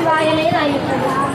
நமச்சிவாயமே நான் இப்போது